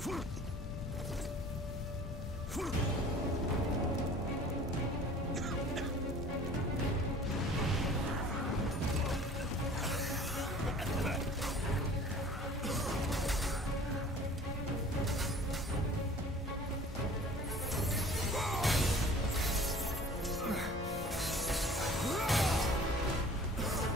Fuck!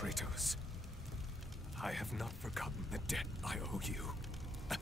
Kratos, I have not forgotten the debt I owe you.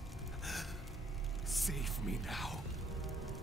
Save me now,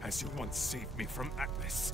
as you once saved me from Atlas.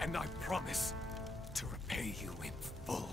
And I promise to repay you in full.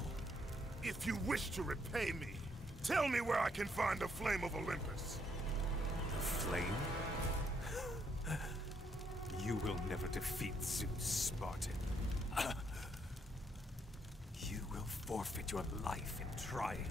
If you wish to repay me, tell me where I can find the Flame of Olympus. The flame? You will never defeat Zeus, Spartan. You will forfeit your life in trying.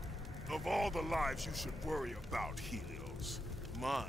Of all the lives you should worry about, Helios, mine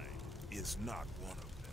is not one of them.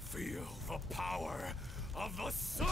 Feel the power of the sun!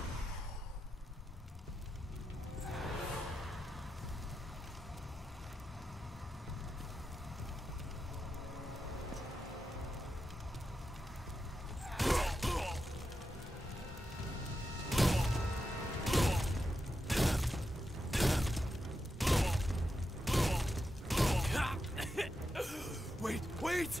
Wait, wait!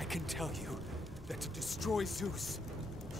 I can tell you that to destroy Zeus,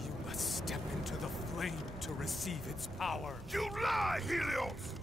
you must step into the flame to receive its power. You lie, Helios!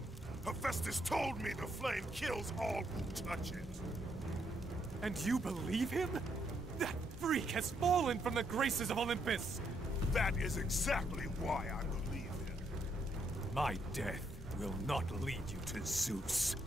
Hephaestus told me the flame kills all who touch it. And you believe him? That freak has fallen from the graces of Olympus! That is exactly why I believe him. My death will not lead you to Zeus.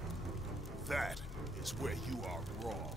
That is where you are wrong.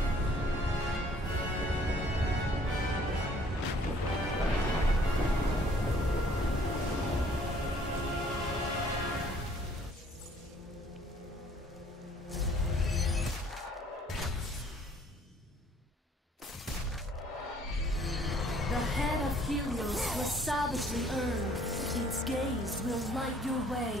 Gaze will light your way.